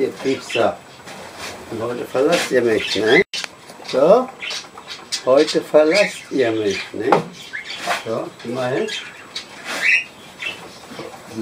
ihr Piepser. Und heute verlasst ihr mich, ne? So, heute verlasst ihr mich, ne? So, immerhin.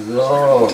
So,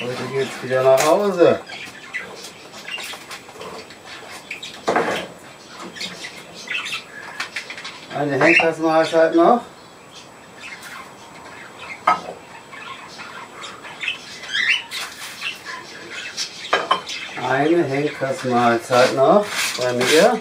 heute geht's wieder nach Hause. Eine Henkersmahlzeit noch. Eine Henkersmahlzeit noch bei mir.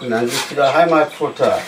Und dann gibt wieder Heimatfutter.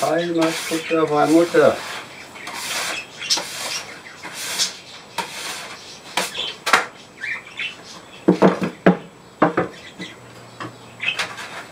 Heimatfutter bei Mutter.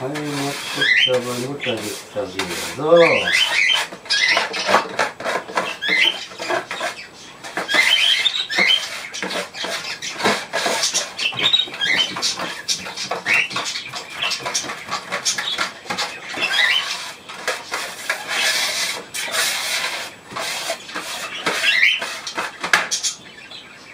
Heimatfutter bei Mutter gibt's da wieder. So.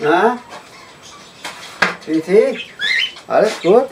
Na? Titi? Alles gut?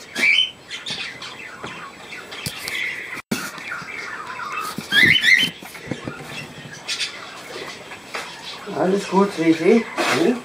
Alles gut, Titi? Hm?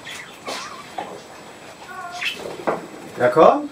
Ja, komm.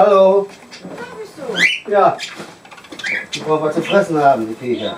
Hallo. Ja. Die wollen was zu fressen haben, die Viecher.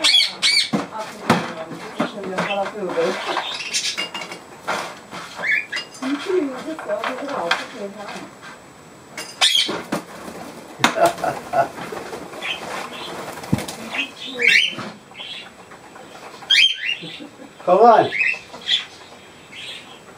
Komm rein.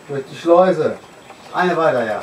Durch die Schleuse. Eine weiter, ja.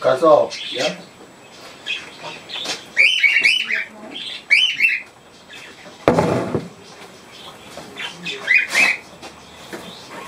Kannst du auch. Ja?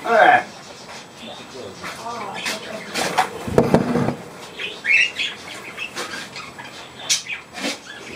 Äh.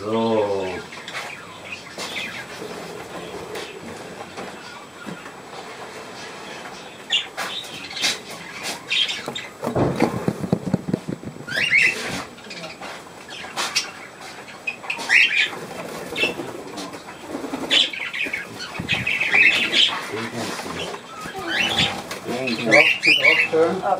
So. Den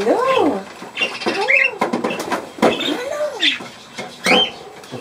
Hello.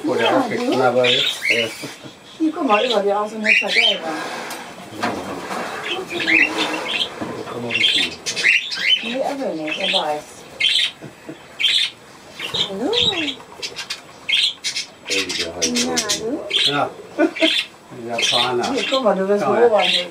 Får jag skickna vad det Nu kommer det vara det alltså nästa dag. Då kommer vi till. Nu är vi nu en bajs. Hallå. Ja. Ja. Japaner. Nu kommer du väl sova nu.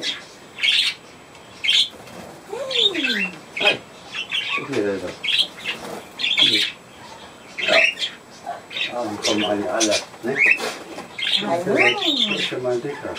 Schon mal dicker.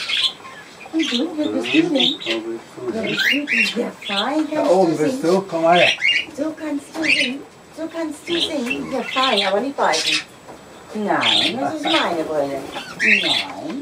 Und du, bist du denn? Wo bist du denn? Ja, fein. Da oben bist du. Komm mal her. So kannst du singen. So kannst du singen. Ja, fein, aber nicht beißen. Nein, das ist meine Brille. Nein.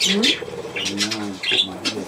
Hm? Nein, guck mal hier.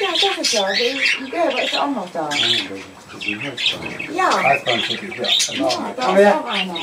Ja, das ist ja. Die Gelbe ist auch noch da. Nein, das ist die Haltung. Ja. Weißbandtitel. Ja, Ja, genau. da ist auch einer.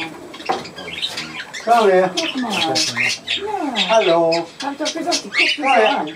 Komm her. Guck mal. Ja. Hallo. Hab doch gesagt, die guckt mich Ja, ja. an. Ja.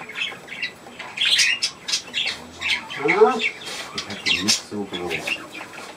Ich habe die nicht so groß.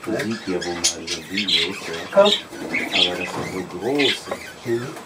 Man Ne? sieht ja wohl mal so Videos, ja. Komm. aber dass er so groß ist.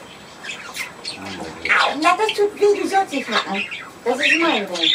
Au, na, das tut weh, du sollst nicht hacken. Das ist mein Ding.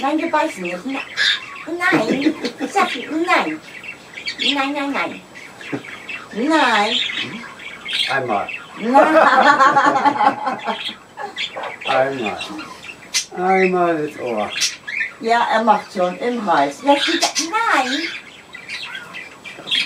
Nein, wir beißen nicht. Na- Nein, sag nein. Nein, nein, nein. Nein. Einmal. Einmal. Einmal ins Ohr. Ja, er macht schon im Hals. Ja, nein.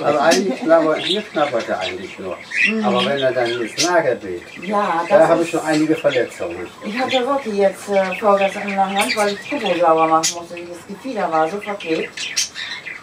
Also eigentlich knabbert, hier knabbert er eigentlich nur. Mhm. Aber wenn er dann ins Lager geht, Ja, da das habe ich schon einige Verletzungen. ich hatte Rocky jetzt äh, vorgestern in der Hand, weil ich Popo sauber machen musste. Dieses Gefieder war so verklebt.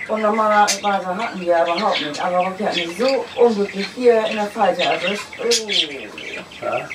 Und normalerweise hatten wir überhaupt nicht. Aber Rocky hat mich so unglücklich hier in der Falte erwischt. Oh. Ja,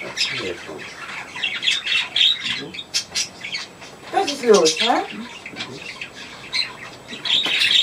das ist los, ne?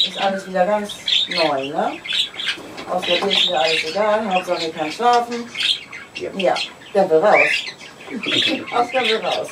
Ist alles wieder ganz neu, ne? Aus der Tür ist wieder alles egal. Hauptsache ich kann schlafen. Ja. Der will raus. Aus der will raus.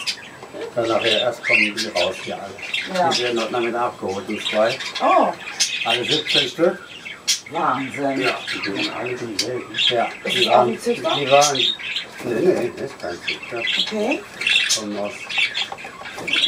Dann nachher erst kommen die raus hier alle. Ja. Die werden heute Nachmittag abgeholt, die zwei. Oh, Alle 17 Stück. Wahnsinn. Ja, Die sind alle dieselben. ja. Ist Die waren, ein Züchter? die waren, nee, nee, das ist kein Züchter. Okay. Kommen aus,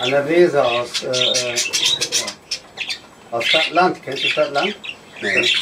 an der Weser aus, äh, äh, aus Stadtland. Kennst du Stadtland? Nee, kennst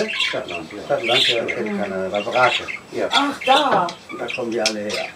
du? Stadtland, ja. Stadtland, ja, kennt keiner, bei Brake. Ja. Ach, da. Und da kommen die alle her.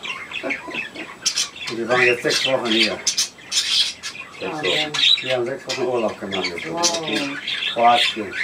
Und die waren jetzt sechs Wochen hier. Wahnsinn. Die haben sechs Wochen Urlaub gemacht. Wow. Kroatien.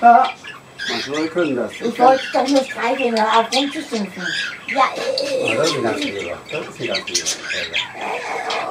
Ja, manchmal können das. Ich wollte doch nur streicheln, hör auf rumzuschimpfen. Ja, Oh, äh, das ist ein ganz lieber. Das ist ein ganz lieber.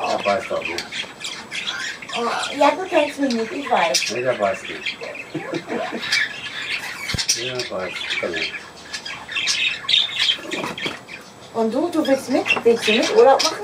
Der weiß doch nicht. oh, ja, du kennst mich nicht, ich weiß. Nee, der weiß nicht. Der weiß. Kann ich. Und du, du willst mit? Willst du mit Urlaub machen?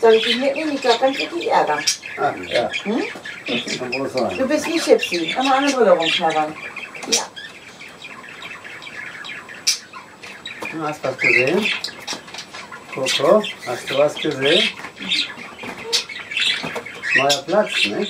Soll ich dich mitnehmen? Ich glaube, dann krieg ich Ärger. Ah, ja. Hm? Das kann wohl sein. Du bist wie Chipsy. Immer an der Brille rumknabbern. Ja. Du hast was gesehen? Coco, hast du was gesehen? Neuer Platz, ne?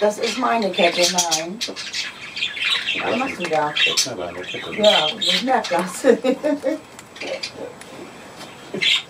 Das ist meine Kette, nein. Was machst du da? Eine. Ja, ich merke das.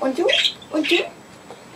Und du? Und du?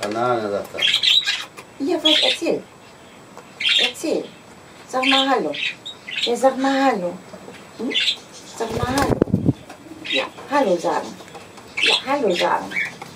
Banane, sagt er. Ja, was erzähl. Erzähl. Sag mal Hallo. Ja, sag mal Hallo. Hm? Sag mal Hallo. Ja, Hallo sagen. Ja, Hallo sagen.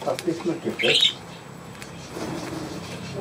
Was ist mit es?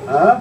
Ah?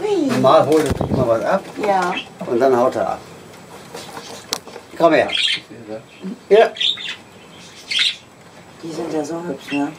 Hui. Normal holt er sich mal was ab Ja. und dann haut er ab. Komm her. Hier. Die sind ja so hübsch, ne?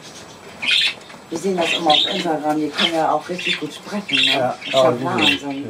Wir sehen das immer auf Instagram, die können ja auch richtig gut sprechen, ne? Ja, das ist oh, ja die, Wahnsinn.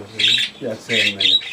die erzählen mir nichts.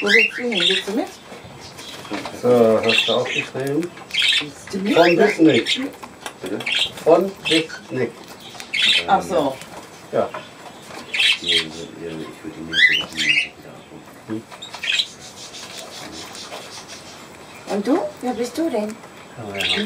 Wo willst du hin? Willst du mit? So, hast du aufgeschrieben? Willst du mit? Von bis nicht. Bitte? Von bis nicht. Ach so. Ja. Ich würde die nächste Woche wieder abholen. Und du? Wer bist du denn? Ja.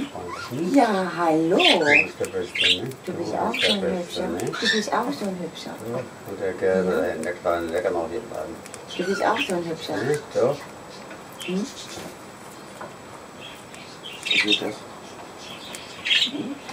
Ja, hallo. Du bist der Beste, ne? Du bist auch so ein Hübscher. Du bist auch so ein Hübscher. Und der Gelbe, der Kleine, der kann auch hier bleiben. Du bist auch so ein Hübscher. Ne? So. Wie geht das?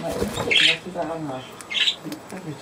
Mal eben gucken, was du da anhast. Wie geht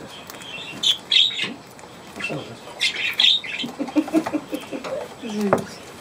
das?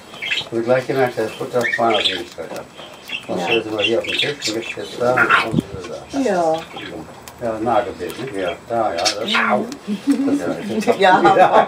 Und gleich gemerkt, das Futter 200 hingestellt hat. Und Ja. stellst du mal hier auf den Tisch und gibst jetzt da und da. Ja. Ja, Nagelbild, ne? Ja, da, ja. Das, au. Das, ja, Ja,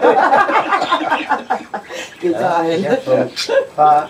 Geht ja, ich dahin. hab so ein paar,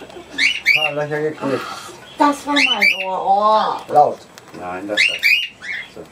paar Löcher geknipst. Das war mein Ohr. Oh, Laut. Nein, das ist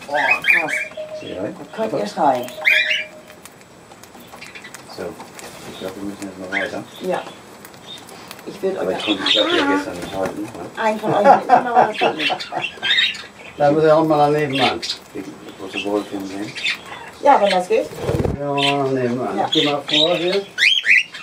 oh krass. ja. Könnt ihr schreien. So, ich glaube, wir müssen jetzt mal weiter. Ja. Ich Aber ich euch die Klappe ja gestern nicht halten. Ne? einen von euch mitnehmen, aber das geht nicht. Da muss er auch mal daneben an. Ich wollte wohl sehen. Ja, wenn das geht. Ja, mal daneben an. Ja. Ich geh mal vor hier.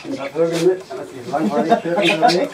Und da Vögel mit, damit nicht langweilig wird unterwegs.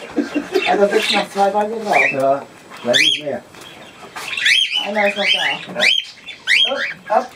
Also sitzen noch zwei dir drauf. Ja, vielleicht nicht mehr. Einer ist noch da. Upp, upp.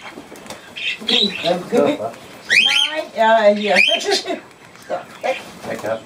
So, Nein. Ja, hier. So, weg. Weg, ja.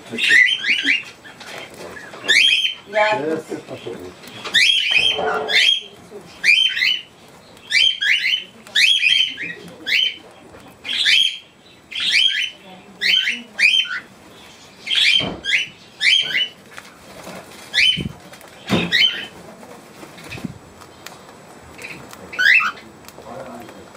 Ja, Das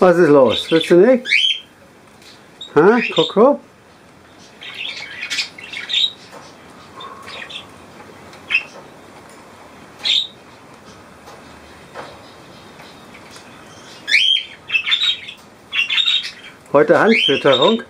Was ist los? Willst du nicht? Hä, Coco? Heute Handfütterung.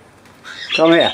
Komm her.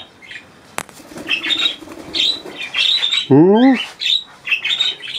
Hm?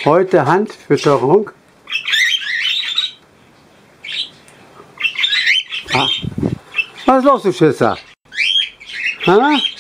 Heute Handfütterung. A? A zlosu się sa. A?